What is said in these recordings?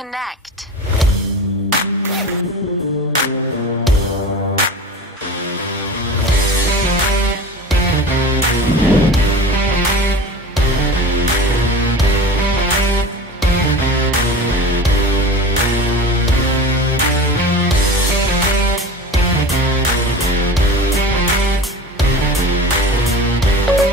Connect.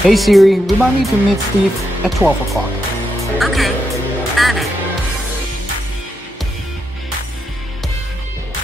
Hey Siri, remind me to meet Steve at 12 o'clock.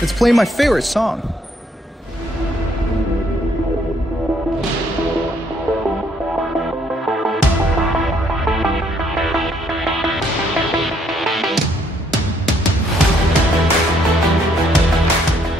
Let's play my favorite song.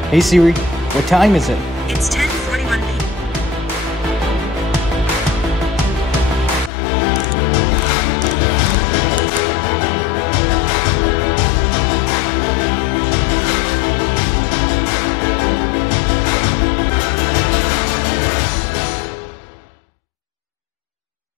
Hey Siri, what time is it? It's 10:41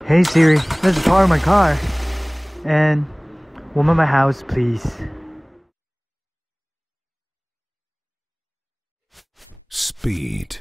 Hey Siri, let's power my car. And warm up my house, please. Speed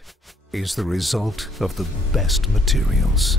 is the result of the best materials,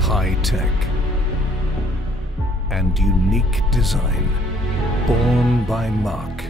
high tech, and unique design. Born by Mach.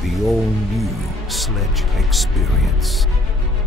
The all new Sledge Experience.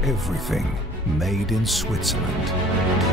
Everything made in Switzerland.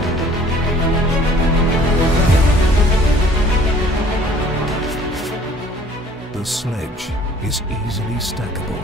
The sledge is easily stackable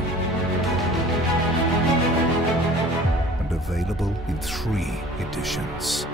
and available in three editions.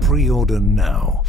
Pre-order now.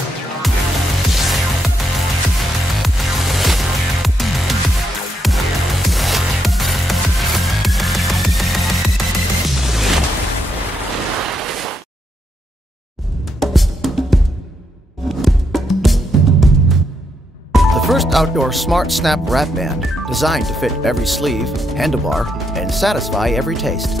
First outdoor smart snap wrap band designed to fit every sleeve, handlebar, and satisfy every taste.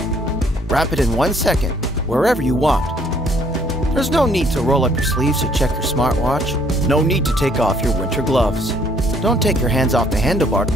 Wrap it in one second, wherever you want. There's no need to roll up your sleeves to check your smartwatch. No need to take off your winter gloves. Don't take your hands off the handlebar.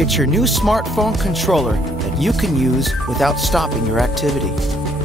It's your new smartphone controller that you can use without stopping your activity.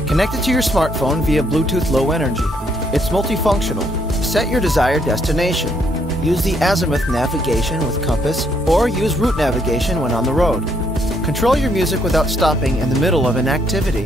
Connect it to your smartphone via Bluetooth Low Energy. It's multifunctional. Set your desired destination. Use the azimuth navigation with compass or use route navigation when on the road. Control your music without stopping in the middle of an activity.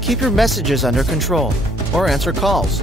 Keep your messages under control or answer calls.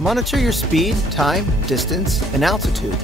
Monitor your speed, time, distance, and altitude.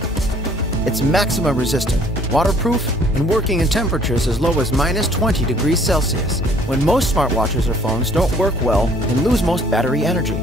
It's maximum resistant, waterproof, and working in temperatures as low as minus 20 degrees Celsius, when most smartwatches or phones don't work well and lose most battery energy.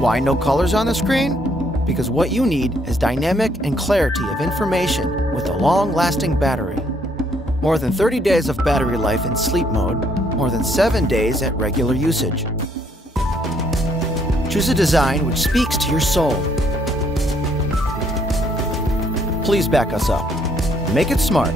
Why no colors on the screen? Because what you need is dynamic and clarity of information with a long-lasting battery. More than 30 days of battery life in sleep mode, more than 7 days at regular usage. Choose a design which speaks to your soul. Please back us up. Make it smart.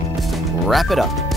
Wrap it up.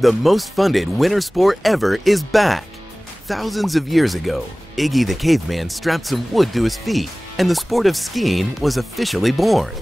The most funded winter sport ever is back. Thousands of years ago, Iggy the caveman strapped some wood to his feet, and the sport of skiing was officially born.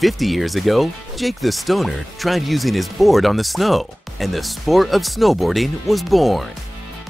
50 years ago, Jake the stoner tried using his board on the snow, and the sport of snowboarding was born.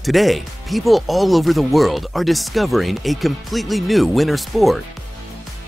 Today, people all over the world are discovering a completely new winter sport.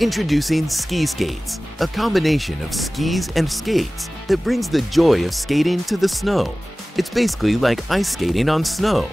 Introducing Ski Skates, a combination of skis and skates that brings the joy of skating to the snow. It's basically like ice skating on snow.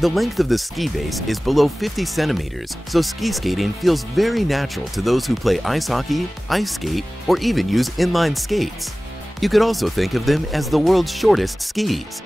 The length of the ski base is below 50 centimeters, so ski skating feels very natural to those who play ice hockey, ice skate, or even use inline skates. You could also think of them as the world's shortest skis.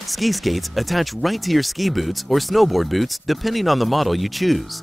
Ski skates attach right to your ski boots or snowboard boots depending on the model you choose.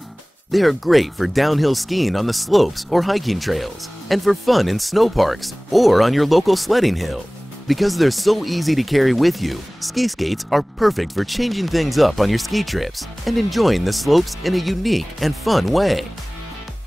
They are great for downhill skiing on the slopes or hiking trails, and for fun in snow parks or on your local sledding hill. Because they're so easy to carry with you, ski skates are perfect for changing things up on your ski trips and enjoying the slopes in a unique and fun way.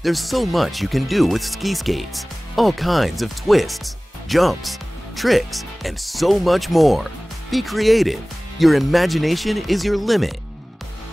There's so much you can do with ski skates, all kinds of twists, jumps, tricks, and so much more. Be creative. Your imagination is your limit.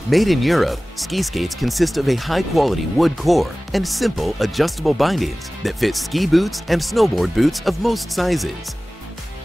Made in Europe, ski skates consist of a high-quality wood core and simple adjustable bindings that fit ski boots and snowboard boots of most sizes.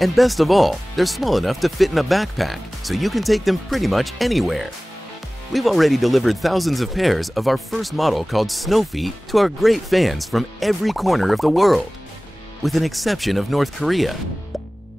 And best of all, they're small enough to fit in a backpack, so you can take them pretty much anywhere. We've already delivered thousands of pairs of our first model called Snowfeet to our great fans from every corner of the world, with an exception of North Korea.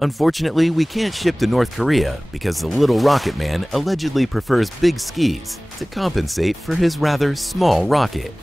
Unfortunately, we can't ship to North Korea because the little rocket man allegedly prefers big skis to compensate for his rather small rocket.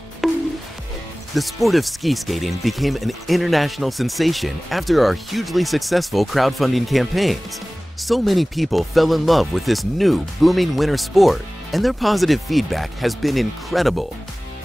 The sport of ski skating became an international sensation after our hugely successful crowdfunding campaigns. So many people fell in love with this new, booming winter sport, and their positive feedback has been incredible.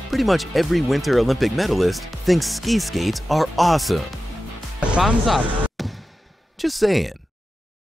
Pretty much every Winter Olympic medalist thinks ski skates are awesome. Thumbs up. Just saying.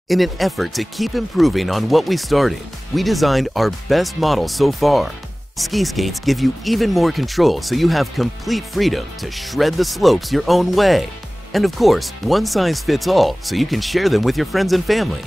In an effort to keep improving on what we started, we designed our best model so far. Ski skates give you even more control so you have complete freedom to shred the slopes your own way. And of course, one size fits all so you can share them with your friends and family.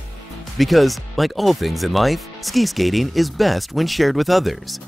Because, like all things in life, ski skating is best when shared with others.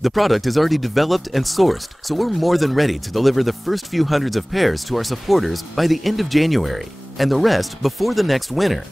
The product is already developed and sourced, so we're more than ready to deliver the first few hundreds of pairs to our supporters by the end of January, and the rest before the next winter.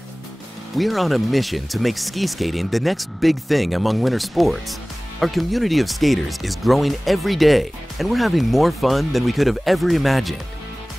We are on a mission to make ski skating the next big thing among winter sports. Our community of skaters is growing every day, and we're having more fun than we could have ever imagined.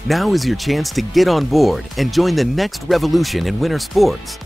Now is your chance to get on board and join the next revolution in winter sports.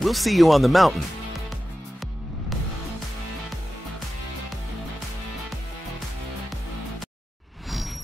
We'll see you on the mountain.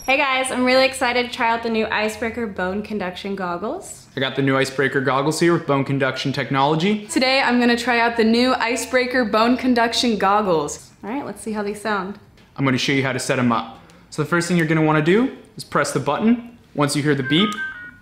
Hey guys, I'm really excited to try out the new IceBRKR Bone Conduction Goggles. I got the new IceBRKR goggles here with bone conduction technology. Today I'm gonna try out the new IceBRKR Bone Conduction Goggles. All right, let's see how they sound. I'm gonna show you how to set them up. So the first thing you're gonna wanna do is press the button. Once you hear the beep,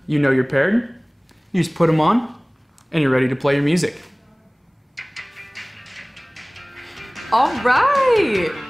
you know you're paired. You just put them on and you're ready to play your music. All right.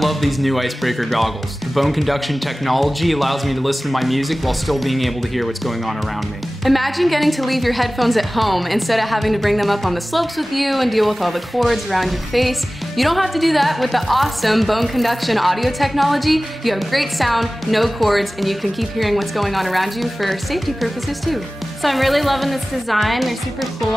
Love these new IceBRKR goggles. The bone conduction technology allows me to listen to my music while still being able to hear what's going on around me. Imagine getting to leave your headphones at home instead of having to bring them up on the slopes with you and deal with all the cords around your face. You don't have to do that with the awesome bone conduction audio technology. You have great sound, no cords, and you can keep hearing what's going on around you for safety purposes too. So I'm really loving this design. They're super cool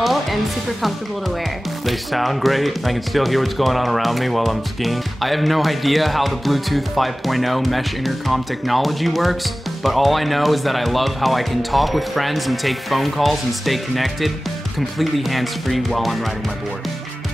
and super comfortable to wear. They sound great. I can still hear what's going on around me while I'm skiing. I have no idea how the Bluetooth 5.0 mesh intercom technology works, but all I know is that I love how I can talk with friends and take phone calls and stay connected completely hands-free while I'm riding my board.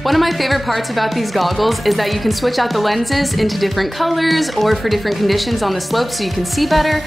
One of my favorite parts about these goggles is that you can switch out the lenses into different colors or for different conditions on the slope so you can see better.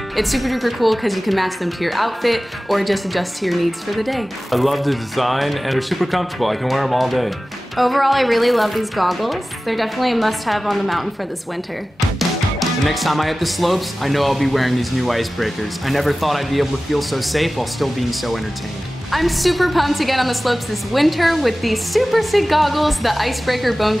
It's super duper cool because you can match them to your outfit or just adjust to your needs for the day. I love the design and they're super comfortable. I can wear them all day. Overall, I really love these goggles. They're definitely a must-have on the mountain for this winter. The next time I hit the slopes, I know I'll be wearing these new icebreakers. I never thought I'd be able to feel so safe while still being so entertained. I'm super pumped to get on the slopes this winter with these super sick goggles, the IceBRKR Bone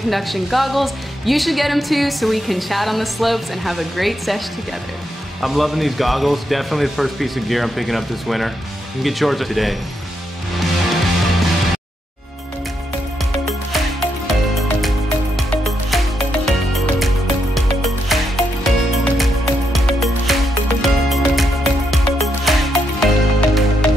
Conduction Goggles. You should get them too so we can chat on the slopes and have a great sesh together. I'm loving these goggles. Definitely the first piece of gear I'm picking up this winter. You can get yours today.